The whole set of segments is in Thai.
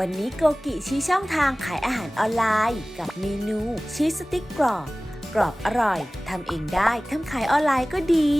วันนี้โกกิชี้ช่องทางขายอาหารออนไลน์ กับเมนูชีสสติ๊กกรอบ กรอบอร่อยทำเองได้ทำขายออนไลน์ก็ดี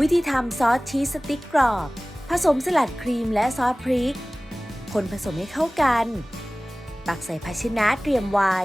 วิธีทำซอสชีสสติ๊กกรอบ ผสมสลัดครีมและซอสพริก คนผสมให้เข้ากัน ตักใส่ภาชนะเตรียมไว้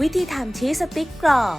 วิธีทำชีสสติ๊กกรอบ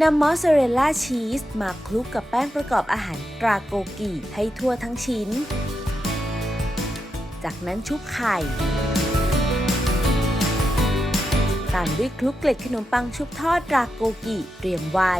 นำมอสซาเรลล่าชีสมาคลุกกับแป้งประกอบอาหารตราโกกิให้ทั่วทั้งชิ้น จากนั้นชุบไข่ตามด้วยคลุกเกล็ดขนมปังชุบทอดราโกกิเตรียมไว้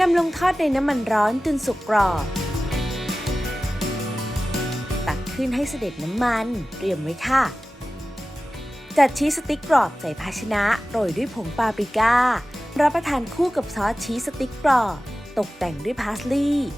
นำลงทอดในน้ำมันร้อนจนสุกกรอบ ตักขึ้นให้เสด็จน้ำมัน เตรียมไว้ค่ะ จัดชีสสติ๊กกรอบใส่ภาชนะโรยด้วยผงปาปริก้า รับประทานคู่กับซอสชีสสติ๊กกรอบ ตกแต่งด้วยพาสลีย์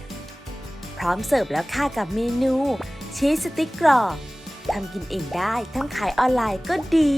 พร้อมเสิร์ฟแล้วค่ะกับเมนู ชีสสติ๊กกรอบทำกินเองได้ทั้งขายออนไลน์ก็ดี